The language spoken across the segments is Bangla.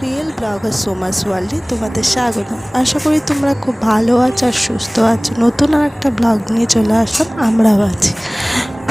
ব্লগার সোমাস ওয়ার্ল্ডে তোমাদের স্বাগত আশা করি তোমরা খুব ভালো আছো আর সুস্থ আছো। নতুন আর একটা ব্লগ নিয়ে চলে আসলাম, আমরাও আছি।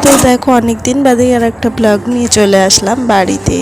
তো দেখো অনেক দিন বাদেই আর একটা ব্লগ নিয়ে চলে আসলাম বাড়িতে।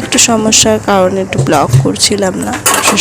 একটু সমস্যার কারণে একটু ব্লগ করছিলাম না।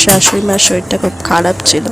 শাশুড়ি মার শরীরটা খুব খারাপ ছিল,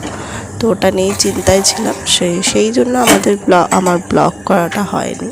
তো ওটা নিয়েই চিন্তায় ছিলাম। সেই সেই জন্য আমাদের ব্লগ আমার ব্লগ করাটা হয়নি।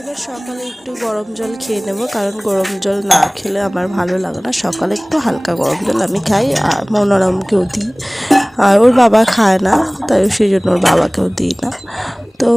এবার সকালে একটু গরম জল খেয়ে নেব, কারণ গরম জল না খেলে আমার ভালো লাগে না। সকালে একটু হালকা গরম জল আমি খাই, আর মনোরমকেও দিই। আর ওর বাবা খায় না, তাই সেই জন্য ওর বাবাকেও দিই না। তো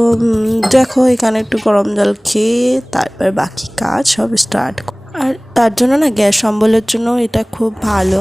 দেখো এখানে একটু গরম জল খেয়ে তারপর বাকি কাজ সব স্টার্ট আর তার জন্য না গ্যাস অম্বলের জন্য এটা খুব ভালো,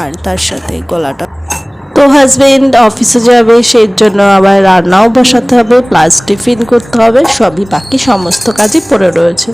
আর তার সাথে গলাটা হাজবেন্ড অফিসে যাবে, সেই জন্য আবার রান্নাও বসাতে হবে প্লাস টিফিন করতে হবে, সবই বাকি সমস্ত কাজই পড়ে রয়েছে।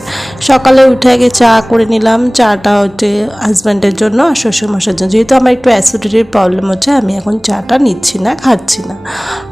সকালে উঠে আগে চা করে নিলাম, চাটা হচ্ছে হাজব্যান্ডের জন্য আর শ্বশুরমশার জন্য। যেহেতু আমার একটু অ্যাসিডিটির প্রবলেম হচ্ছে, আমি এখন চাটা নিচ্ছি না, খাচ্ছি না।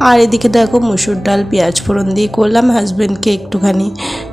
আর এদিকে দেখো, মুসুর ডাল, পেঁয়াজ ফোড়ন দিয়ে করলাম হাজব্যান্ডকে একটুখানি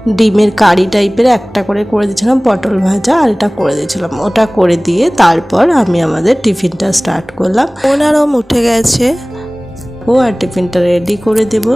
ডিমের কারি টাইপের একটা করে করে দিয়েছিলাম পটল ভাজা আর এটা করে দিয়েছিলাম। ওটা করে দিয়ে তারপর আমি আমাদের টিফিনটা স্টার্ট করলাম। ওনারও উঠে গেছে। ও আর টিফিনটা রেডি করে দেব।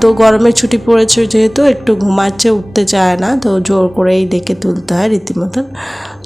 তো গরমের ছুটি পড়েছে যেহেতু একটু ঘুমাচ্ছে উঠতে চায় না তো জোর করেই ডেকে তুলতে হয় রীতিমতন।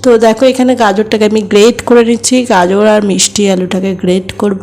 তো দেখো এখানে গাজরটাকে আমি গ্রেট করে নিচ্ছি। গাজর আর মিষ্টি আলুটাকে গ্রেট করব।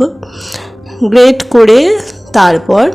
গ্রেট করে তারপর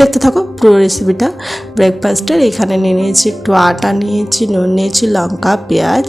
দেখতে থাকো, পুরো রেসিপিটা ব্রেকফাস্টের এখানে নিয়ে নিয়েছি একটু আটা নিয়েছি, নুন নিয়েছি, লঙ্কা, পেঁয়াজ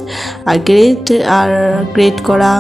আর গ্রেট আর গ্রেট করা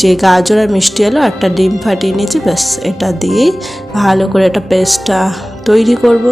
যে গাজর আর মিষ্টি আলু একটা ডিম ফাটিয়ে নিয়েছি। ব্যাস, এটা দিয়েই ভালো করে একটা পেস্টটা তৈরি করব।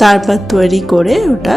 তারপর তৈরি করে ওটা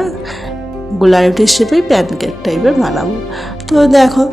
গোলা রুটির শেপে প্যানকেক টাইপের বানাবো। তো দেখো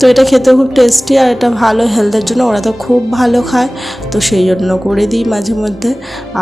তো এটা খেতে খুব টেস্টি আর এটা ভালো হেলথের জন্য। ওরা তো খুব ভালো খায়, তো সেই জন্য করে দিই মাঝে মধ্যে।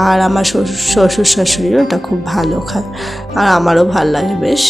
আর আমার শ্বশুর শ্বশুর শাশুড়িও এটা খুব ভালো খায়। আর আমারও ভালো লাগে বেশ।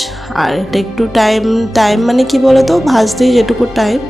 আর এটা একটু টাইম টাইম মানে কি বলো তো ভাজতেই যেটুকু টাইম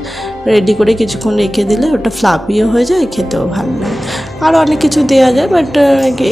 রেডি করে কিছুক্ষণ রেখে দিলে ওটা ফ্লাপিও হয়ে যায়, খেতেও ভালো লাগে। আর অনেক কিছু দেওয়া যায় বাট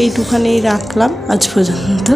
এইটুখানি রাখলাম আজ পর্যন্ত।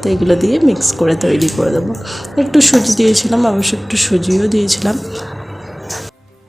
তো এগুলো দিয়ে মিক্স করে তৈরি করে দেবো। একটু সুজি দিয়েছিলাম, অবশ্য একটু সুজিও দিয়েছিলাম।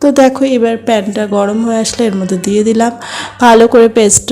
তো দেখো এবার প্যানটা গরম হয়ে আসলে এর মধ্যে দিয়ে দিলাম। ভালো করে পেস্ট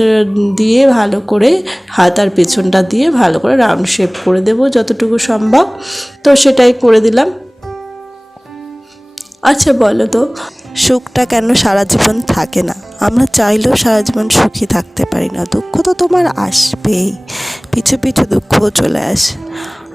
দিয়ে, ভালো করে হাত আর পেছনটা দিয়ে ভালো করে রাউন্ড শেপ করে দেবো যতটুকু সম্ভব। তো সেটাই করে দিলাম। আচ্ছা বলো তো, সুখটা কেন সারা জীবন থাকে না? আমরা চাইলেও সারা জীবন সুখী থাকতে পারি না। দুঃখ তো তোমার আসবেই, পিছু পিছু দুঃখও চলে আসে।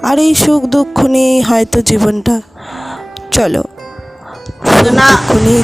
আর এই সুখ দুঃখ নিয়েই হয়তো জীবনটা, চলো।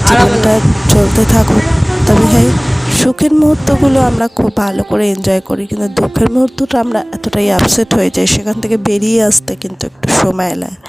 জীবনটা চলতে থাকুক। তবে হ্যাঁ সুখের মুহূর্তগুলো আমরা খুব ভালো করে এনজয় করি। কিন্তু দুঃখের মুহূর্তটা আমরা এতটাই আপসেট হয়ে যাই সেখান থেকে বেরিয়ে আসতে কিন্তু একটু সময় লাগে।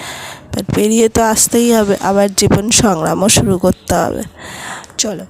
বাট বেরিয়ে তো আসতেই হবে আবার জীবন সংগ্রামও শুরু করতে হবে। চলো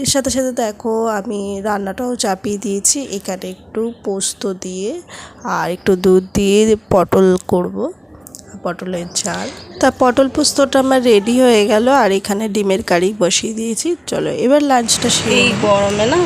এর সাথে সাথে দেখো আমি রান্নাটাও চাপিয়ে দিয়েছি। এখানে একটু পোস্ত দিয়ে আর একটু দুধ দিয়ে পটল করব। পটলের ঝাল। তা পটল পোস্তটা আমার রেডি হয়ে গেল আর এখানে ডিমের কারি বসিয়ে দিয়েছি। চলো এবার লাঞ্চটা সেই গরমে না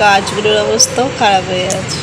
গাছগুলোর অবস্থাও খারাপ হয়ে যাচ্ছে।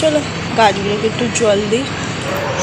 চলো গাছগুলোকে একটু জল দিই।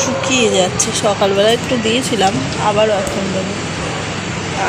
শুকিয়ে যাচ্ছে। সকালবেলা একটু দিয়েছিলাম আবারও এখন দেবো।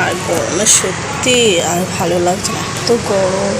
আর গরমে সত্যি আর ভালো লাগছে না এত গরম।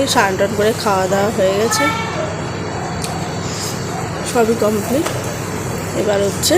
এই স্নান করে খাওয়া দাওয়া হয়ে গেছে। সবই কমপ্লিট এবার হচ্ছে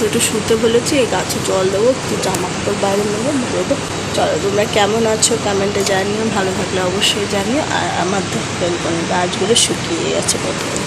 দুটো শুতে বলেছি, এই গাছে জল দেবো, একটু জামা কাপড় বাইরে নেব বেরোবো চলো, তোমরা কেমন আছো কমেন্টে জানিও, ভালো থাকলে অবশ্যই জানিও, আর আমার দেখবেন কোনো গাছগুলো শুকিয়ে গেছে প্রথমে।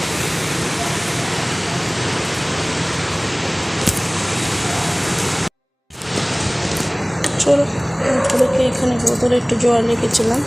চলো বোতলকে এখানে বোতলে একটু জল রেখেছিলাম।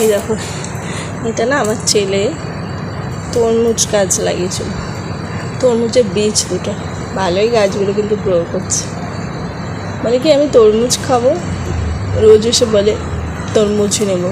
এই দেখো, এটা না আমার ছেলে তরমুজ গাছ লাগিয়েছিল। তরমুজের বীজ দুটো। ভালোই গাছগুলো কিন্তু গ্রো করছে। মানে কি, আমি তরমুজ খাব, রোজ এসে বলে তরমুজ নেব।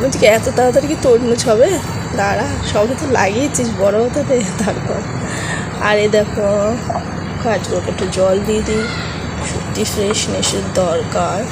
বলছি কি এত তাড়াতাড়ি কি তরমুজ হবে? দাঁড়া সবে তো লাগিয়েছিস, বড় হতে দে, তারপর। আরে দেখো, গাছগুলোকে একটু জল দিয়ে দিই, সত্যি ফ্রেশনেসের দরকার।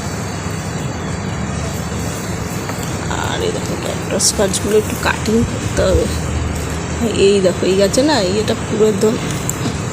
আর এই দেখো ক্যাকটাস গাছগুলো একটু কাটিং করতে হবে। এই দেখো, এই গাছে না এটা পুরো একদম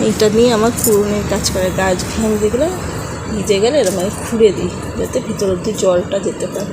এইটা নিয়ে আমার পুরনের কাজ করে। গাছ ঘাম যেগুলো ভিজে গেলে এরকম আমি খুঁড়ে দিই, যাতে ভিতর অব্দি জলটা যেতে পারে।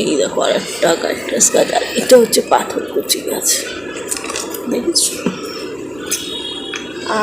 এই দেখো আর একটা গাছ গাছ আর এটা হচ্ছে পাথর কুচি গাছ। দেখেছ?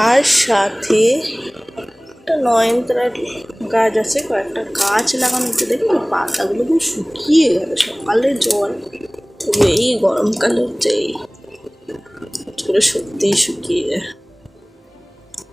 আর সাথে একটা নয়নতারা গাছ আছে, কয়েকটা গাছ লাগানো হচ্ছে দেখি না পাতাগুলো খুব শুকিয়ে গেল। সকালে জল এই গরমকালে হচ্ছে এই করে সত্যিই শুকিয়ে যায়।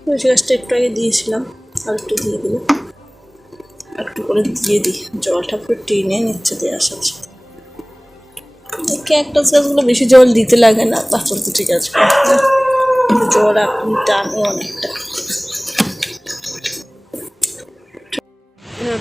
তুলসী গাছটা একটু আগে দিয়েছিলাম, আর একটু দিয়ে আর একটু করে দিয়ে দিই। জলটা পুরো টেনে নিচ্ছে দেওয়ার সাথে সাথে। ক্যাকটাস গাছগুলো বেশি জল দিতে লাগে না। পাথর কুচি গাছগুলো কিন্তু জল আপনি টানে অনেকটা।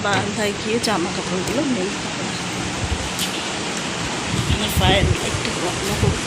বারান্দায় গিয়ে জামা কাপড়গুলো নেই ফায়ার একটু বন্ধ করব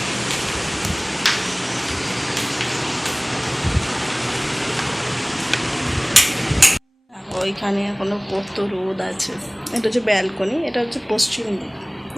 ওইখানে এখনও কত রোদ আছে। এটা হচ্ছে ব্যালকনি, এটা হচ্ছে পশ্চিম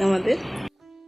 আমাদের।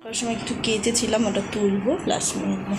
করার সময় একটু কেচেছিলাম, ওটা তুলবো প্লাস মেলবো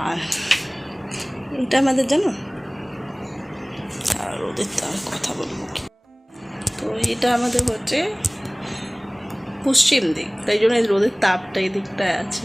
আর এটা আমাদের জানো? আর রোদের তো আর কথা বলব কি। এটা আমাদের হচ্ছে পশ্চিম দিক, তাই জন্য রোদের তাপটা এই দিকটায় আছে।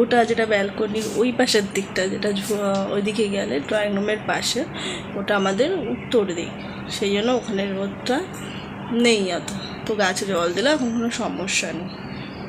ওটা যেটা ব্যালকনির ওই পাশের দিকটা যেটা ওইদিকে গেলে ড্রয়িং রুমের পাশে, ওটা আমাদের উত্তর দিক। সেই জন্য ওখানে রোদটা নেই অত তো গাছে জল দিলে এখন কোনো সমস্যা নেই।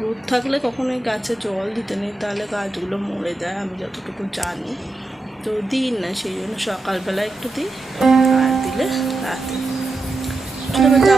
রোদ থাকলে কখনোই গাছে জল দিতে নেই, তাহলে গাছগুলো মরে যায়, আমি যতটুকু জানি। তো দিই না, সেই জন্য সকালবেলা একটু দিই, আর দিলে রাতে চলো এবার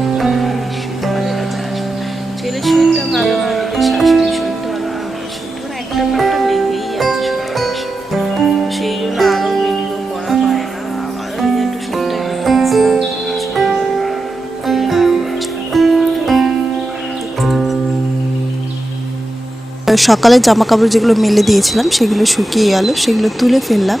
সকালে জামা কাপড় যেগুলো মেলে দিয়েছিলাম, সেগুলো শুকিয়ে গেল, সেগুলো তুলে ফেললাম।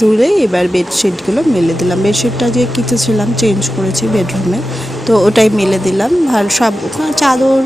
তুলে এবার বেডশিটগুলো মেলে দিলাম। বেডশিটটা যে কেচেছিলাম চেঞ্জ করেছি বেডরুমে। তো ওটাই মেলে দিলাম। আর সব চাদর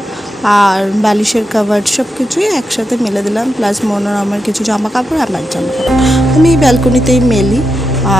আর বালিশের কাভার সব কিছুই একসাথে মেলে দিলাম। প্লাস মনোর আমার কিছু জামা কাপড় আমার জামা কাপড় আমি এই ব্যালকনিতেই মেলি।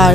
আর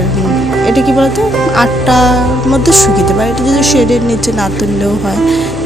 এটা কি বলতো? আটটার মধ্যে শুকিয়ে দেবো এটা যদি শেডের নিচে না তুললেও হয়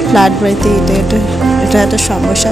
ফ্ল্যাট বাড়িতে এটা এটা এটা একটা সমস্যা।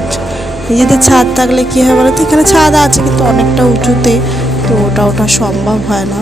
নিজেদের ছাদ থাকলে কী হয় বলতো? এখানে ছাদ আছে কিন্তু অনেকটা উঁচুতে, তো ওটা ওটা সম্ভব হয় না।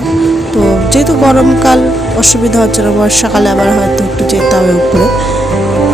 তো যেহেতু গরমকাল, অসুবিধা হচ্ছে না, বর্ষাকালে আবার হয়তো একটু যেতে হবে উপরে।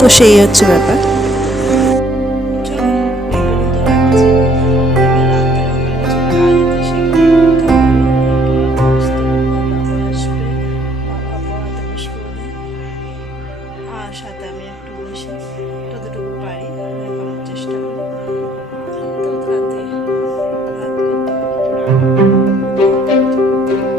তো সেই হচ্ছে ব্যাপার।